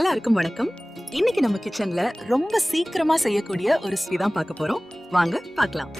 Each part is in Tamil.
எல்லாருக்கும் வணக்கம். இன்னைக்கு நம்ம கிச்சன்ல ரொம்ப சீக்கிரமா செய்யக்கூடிய ஒரு ரெசிபி தான் பார்க்க போறோம். வாங்க பார்க்கலாம்.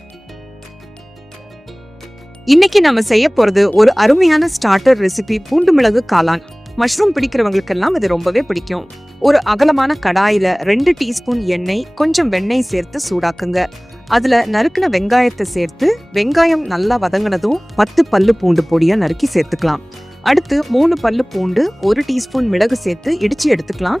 இன்னைக்கு நம்ம செய்ய போறது ஒரு அருமையான ஸ்டார்டர் ரெசிபி பூண்டு மிளகு காளான். மஷ்ரூம் பிடிக்கிறவங்களுக்கெல்லாம் இது ரொம்பவே பிடிக்கும். ஒரு அகலமான கடாயில ரெண்டு டீஸ்பூன் எண்ணெய் கொஞ்சம் வெண்ணெய் சேர்த்து சூடாக்குங்க. அதுல நறுக்கின வெங்காயத்தை சேர்த்து வெங்காயம் நல்லா வதங்கினதும் பத்து பல்லு பூண்டு பொடியா நறுக்கி சேர்த்துக்கலாம். அடுத்து மூணு பல்லு பூண்டு ஒரு டீஸ்பூன் மிளகு சேர்த்து இடிச்சு எடுத்துக்கலாம்.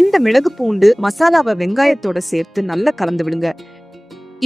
இந்த மிளகு பூண்டு மசாலாவை வெங்காயத்தோட சேர்த்து நல்லா கலந்து விடுங்க.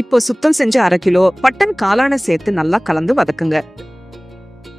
இப்போ சுத்தம் செஞ்ச அரை கிலோ பட்டன் காளான சேர்த்து நல்லா கலந்து வதக்குங்க.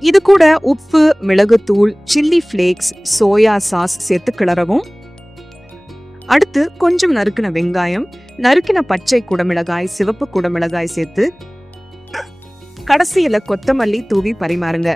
இது கூட உப்பு மிளகுத்தூள் சில்லி ஃப்ளேக்ஸ் சோயா சாஸ் சேர்த்து கிளறவும். அடுத்து கொஞ்சம் நறுக்கின வெங்காயம் நறுக்கின பச்சை குடமிளகாய் சிவப்பு குடமிளகாய் சேர்த்து கடைசியில கொத்தமல்லி தூவி பரிமாறுங்க.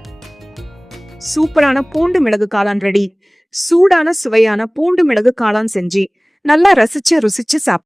சூப்பரான பூண்டு மிளகு காளான் ரெடி சூடான சுவையான பூண்டு மிளகு காளான் செஞ்சு நல்லா ரசிச்சு ருசிச்சு சாப்பிட்டு